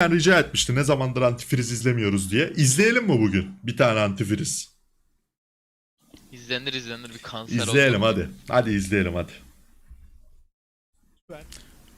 Ben rica etmişti ne zamandır antifriz izlemiyoruz diye. İzleyelim mi bugün bir tane antifriz? İzlenir izlenir bir kanser İzleyelim oldu. hadi. Hadi izleyelim hadi.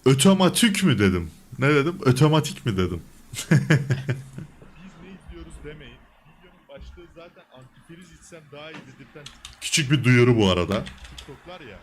Ötomatik mi dedim? Ne dedim? Ötomatik mi dedim? Biz ne izliyoruz demeyin. Videonun başlığı zaten antifriz içsem daha iyi dedirten küçük bir duyuru bu arada. TikTok'lar ya.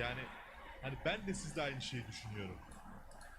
Yani hani ben de sizde aynı şeyi düşünüyorum.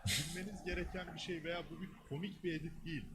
Bilmeniz gereken bir şey veya bu bir komik bir edit değil.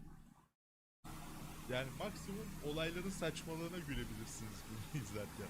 Yani maksimum olayların saçmalığına gülebilirsiniz bunu izlerken.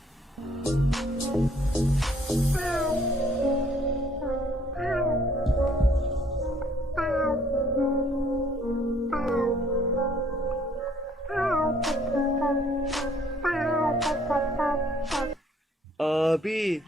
Abi.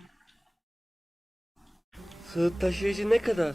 Sığıt taşıyıcı ne kadar?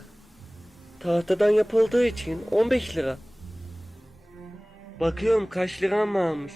Tahtadan yapıldığı için 15 lira. Bakıyorum kaç lira mı almış?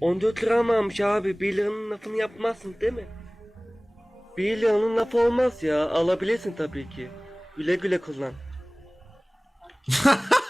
14 lira mı almış abi? 1 liranın lafını yapmazsın değil mi? 1 liranın lafı olmaz ya. Alabilirsin tabii ki. Güle güle kullan.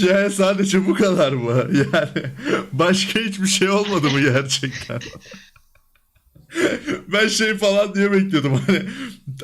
Hikaye sadece bu kadar mı? Yani başka hiçbir şey olmadı mı gerçekten? ben şey falan diye bekliyordum hani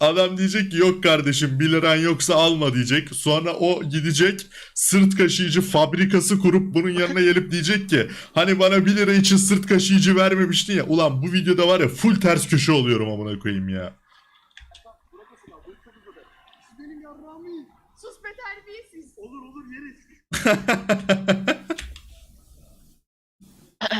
adam diyecek ki yok kardeşim 1 liran yoksa alma diyecek. Sonra o gidecek sırt kaşıyıcı fabrikası kurup bunun yanına gelip diyecek ki hani bana 1 lira için sırt kaşıyıcı vermemiştin ya. Ulan bu videoda var ya full ters köşe oluyorum amına koyayım ya.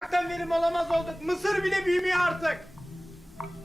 Hakikaten verim alamaz olduk. Mısır bile büyümüyor artık.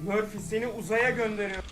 Murphy seni uzaya gönderiyor.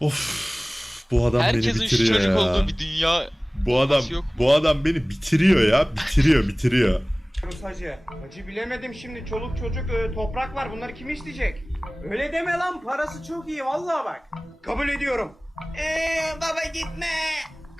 Of bu adam beni Herkesin şu bitiriyor çocuk ya. olduğu bir dünya Bu adam yok. bu adam beni bitiriyor ya. Bitiriyor, bitiriyor. Rus hacı. Hacı bilemedim şimdi. Çoluk çocuk e, toprak var. Bunları kim isteyecek? Öyle deme lan. Parası çok iyi. Vallahi bak. Kabul ediyorum. Eee baba gitme.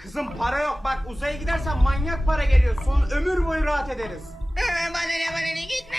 Kızım para yok. Bak uzaya gidersen manyak para geliyor. Son ömür boyu rahat ederiz. Eee bana ne bana ne gitme.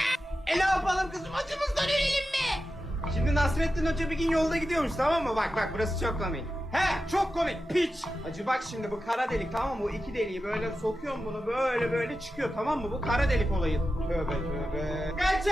E ne yapalım kızım? Acımızdan ölelim mi? Şimdi Nasrettin Hoca bir gün yolda gidiyormuş tamam mı? Bak bak burası çok komik. He çok komik piç. Acı bak şimdi bu kara delik tamam mı? Bu iki deliği böyle sokuyorum bunu böyle böyle çıkıyor tamam mı? Bu kara delik olayı. Tövbe tövbe. Kaçın!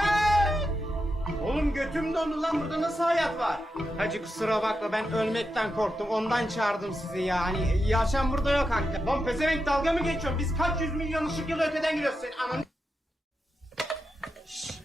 Oğlum götüm dondu lan burada nasıl hayat var? Hacı kusura bakma ben ölmekten korktum ondan çağırdım sizi ya. Hani yaşam burada yok hakikaten. Lan pezevenk dalga mı geçiyorsun? Biz kaç yüz milyon ışık yılı öteden gidiyoruz senin ananı.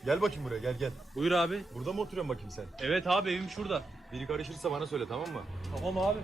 Gel bakayım buraya gel gel. Buyur abi. Burada mı oturuyorsun bakayım sen? Evet abi evim şurada. Biri karışırsa bana söyle tamam mı? Tamam abi.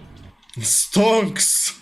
Stonks.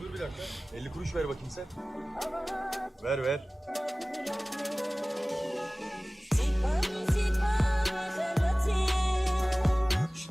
Dur bir dakika. 50 kuruş ver bakayım sen. Ver ver.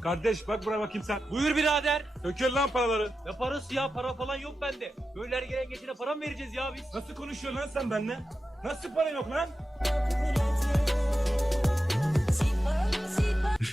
Kardeş bak buraya bakayım sen. Buyur birader. Dökül lan paraları. Ne parası ya para falan yok bende. Böyle her gelen geçene para mı vereceğiz ya biz? Nasıl konuşuyorsun lan sen benimle? Nasıl para yok lan?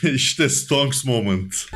işte Stonks moment.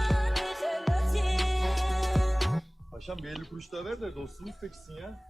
Paşam bir 50 kuruş daha ver de dostumuz peksin ya.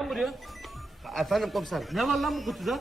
Lan buraya. Efendim komiser. Ne var lan bu kutuda?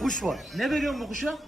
Kuş var. Ne veriyorsun bu kuşa?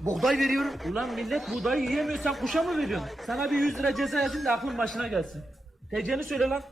Buğday veriyorum. Ulan millet buğdayı yiyemiyor sen kuşa mı veriyorsun? Sana bir 100 lira ceza yazayım da aklın başına gelsin. TC'ni söyle lan.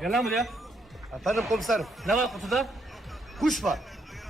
Gel lan buraya. Efendim komiserim. Ne var kutuda? Kuş var.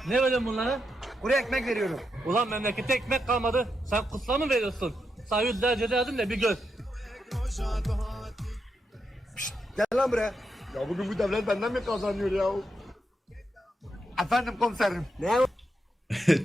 Ne veriyorsun bunlara? Kuru ekmek veriyorum. Ulan memlekette ekmek kalmadı. Sen kutla mı veriyorsun? Sana 100 lira ceza yazayım da bir gör. Gel lan buraya. Ya bugün bu devlet benden mi kazanıyor ya? Efendim komiserim. Ne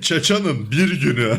Çaça'nın bir günü.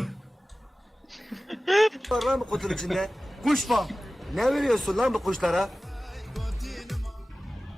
var lan bu kutunun içinde? Kuş var. Ne veriyorsun lan bu kuşlara?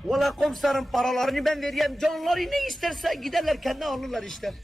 Valla komiserim paralarını ben vereyim. Canları ne isterse giderler kendi alırlar işte.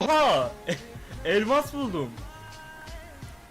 Oha! Elmas buldum.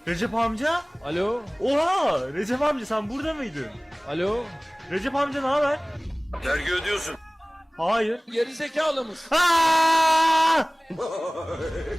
Recep amca? Alo, Oha! Recep amca sen burada mıydın? alo. Recep amca ne haber? Vergi ödüyorsun. Hayır. Geri zekalı mısın? Aa!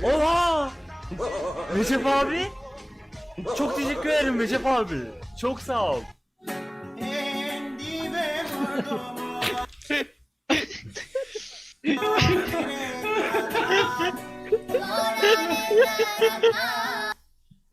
Oha! Recep abi? Çok teşekkür ederim Recep abi. Çok sağ ol.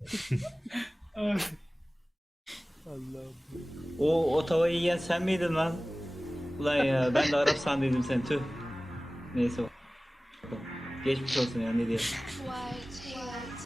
O o tavayı yiyen sen miydin lan? Ulan ya ben de Arap sandıydım sen tüh. Neyse. Geçmiş olsun ya ne diyelim.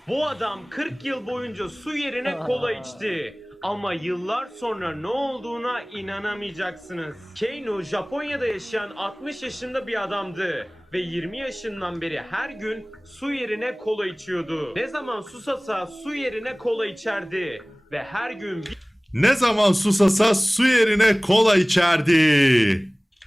Bu adam 40 yıl boyunca su yerine kola içti. Ama yıllar sonra ne olduğuna inanamayacaksınız. Keino Japonya'da yaşayan 60 yaşında bir adamdı. Ve 20 yaşından beri her gün su yerine kola içiyordu. Ne zaman susasa su yerine kola içerdi. Ve her gün Ne zaman susasa su yerine kola içerdi.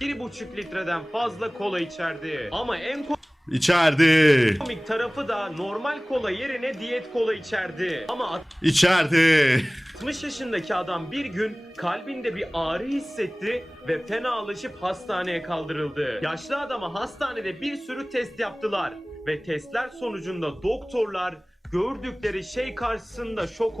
1,5 litreden fazla kola içerdi. Ama en İçerdi. komik tarafı da normal kola yerine diyet kola içerdi. Ama İçerdi. 60 yaşındaki adam bir gün kalbinde bir ağrı hissetti ve fenalaşıp hastaneye kaldırıldı. Yaşlı adama hastanede bir sürü test yaptılar ve testler sonucunda doktorlar gördükleri şey karşısında şok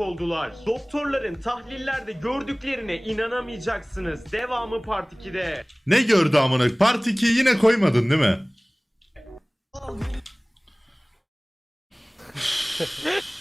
oldular. Doktorların tahlillerde gördüklerine inanamayacaksınız. Devamı Part 2'de. Ne gördü amına? Part 2'yi yine koymadın değil mi?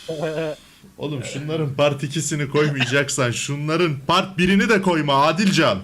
Oğlum şunların part 2'sini koymayacaksan şunların part 1'ini de koyma Adilcan.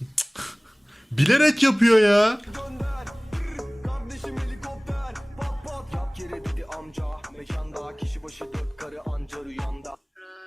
Bilerek yapıyor ya.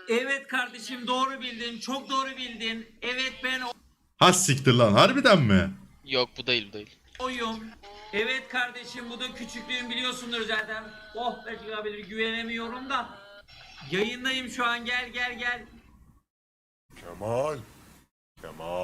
Evet kardeşim doğru bildin. Çok doğru bildin. Evet ben Has siktir lan harbiden mi? Yok bu değil bu değil. oyum. Evet kardeşim bu da küçüklüğüm biliyorsundur zaten. Oh be abi güvenemiyorum da. Yayındayım şu an gel gel gel. Kemal. Kemal.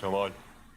Kemal.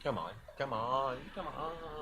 Kemal. Kemal. Kemal.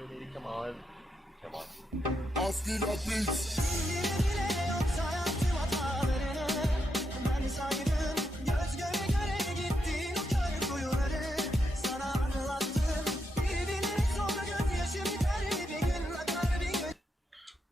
Kahveleri Kemal. Kemal.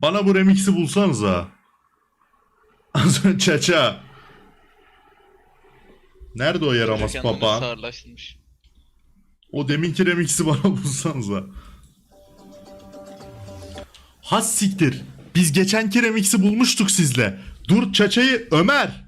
Bana bu remix'i bulsanız ha. Az önce çaça. Nerede o yaramaz papa? O deminki remix'i bana bulsanız ha. Has siktir. Biz geçenki remix'i bulmuştuk sizle. Dur çaçayı Ömer.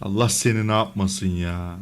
Allah seni ne yapmasın ya.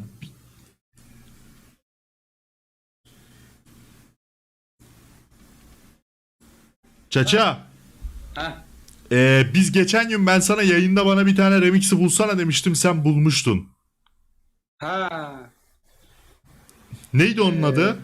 Çaça. Ee, biz geçen gün ben sana yayında bana bir tane remix'i bulsana demiştim sen bulmuştun. Ha. Neydi onun adı?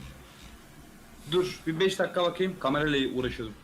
Dur bir 5 dakika bakayım kamerayla uğraşıyordum.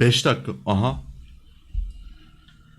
5 dakika. Aha.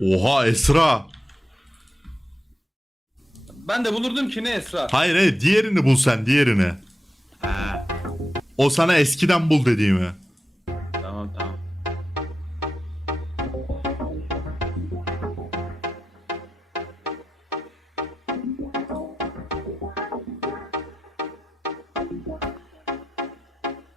Oha Esra. Ben de bulurdum ki ne Esra. Hayır hayır diğerini bul sen diğerini. O sana eskiden bul dediğimi.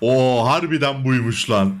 Oo harbiden buymuş lan.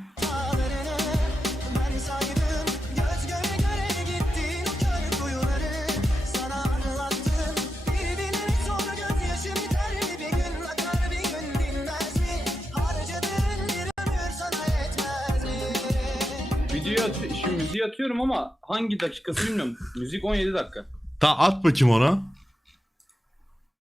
Video at şimdi müziği atıyorum ama hangi dakikası bilmiyorum. Müzik 17 dakika. Ta at bakayım ona.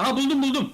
Aha buldum buldum.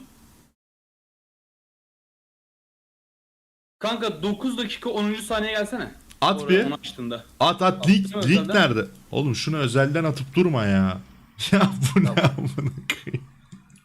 Kanka 9 dakika 10. saniye gelsene. At Oraya bir. onu açtığında. At at link, Attım link özelden. nerede? Oğlum şunu özelden atıp durma ya. Ya bu ne amına koyayım?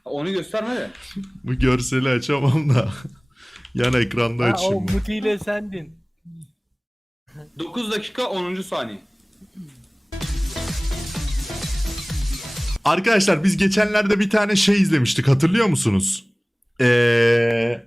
Onu gösterme de. Bu görseli açamam da. Yan ekranda açayım. ben. mutiyle sendin. 9 dakika 10. saniye. Arkadaşlar biz geçenlerde bir tane şey izlemiştik hatırlıyor musunuz? Ee,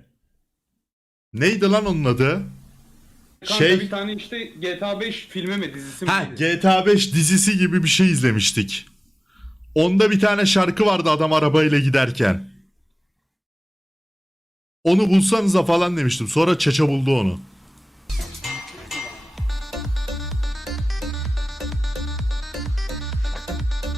neydi lan onun adı? Kanka Şey- bir tane işte GTA 5 filmi mi dizisi mi? Ha? GTA 5 dizisi gibi bir şey izlemiştik. Onda bir tane şarkı vardı adam arabayla giderken. Onu bulsanıza falan demiştim. Sonra Çeçe buldu onu.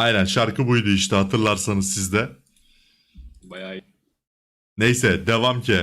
Aynen şarkı buydu işte hatırlarsanız siz de. Bayağı iyi. Neyse devam ki.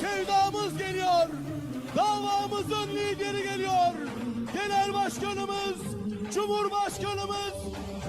Sevdamız geliyor. Davamızın lideri geliyor. Genel Başkanımız, Cumhurbaşkanımız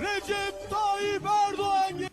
Recep Tayyip Erdoğan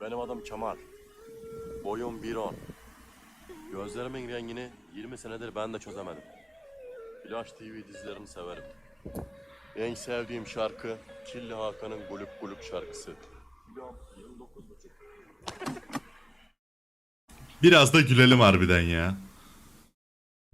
Benim adım Kemal. Boyum 1.10. Gözlerimin rengini 20 senedir ben de çözemedim. Flash TV dizilerini severim. En sevdiğim şarkı Killi Hakan'ın Gulup Gulup şarkısı. Biraz da gülelim harbiden ya.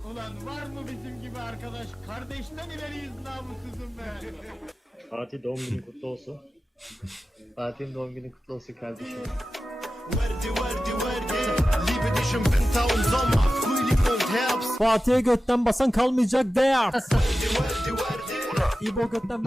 Ulan var mı bizim gibi arkadaş? Kardeşten ileriyiz namussuzum be. Fatih doğum günün kutlu olsun. Fatih'in doğum günü kutlu olsun kardeşim. Fatih'e götten basan kalmayacak değer. İbo götten...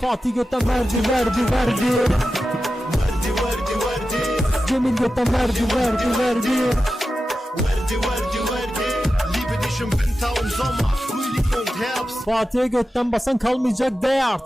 Fatih götten verdi verdi verdi. Cemil götten verdi verdi verdi. Fatih'e götten basan kalmayacak değer.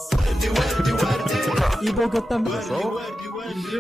İbo götten... İndirim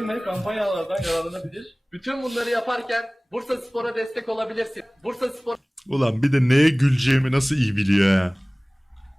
ve kampanyalardan yararlanabilir. Bütün bunları yaparken Bursa Spor'a destek olabilirsin. Bursa Spor Ulan bir de neye güleceğimi nasıl iyi biliyor ya.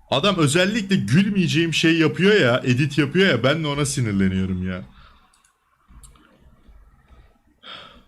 Adam özellikle gülmeyeceğim şey yapıyor ya, edit yapıyor ya ben de ona sinirleniyorum ya.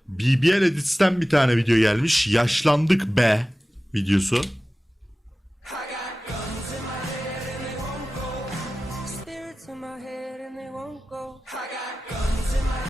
BBL Edits'ten bir tane video gelmiş. Yaşlandık be videosu.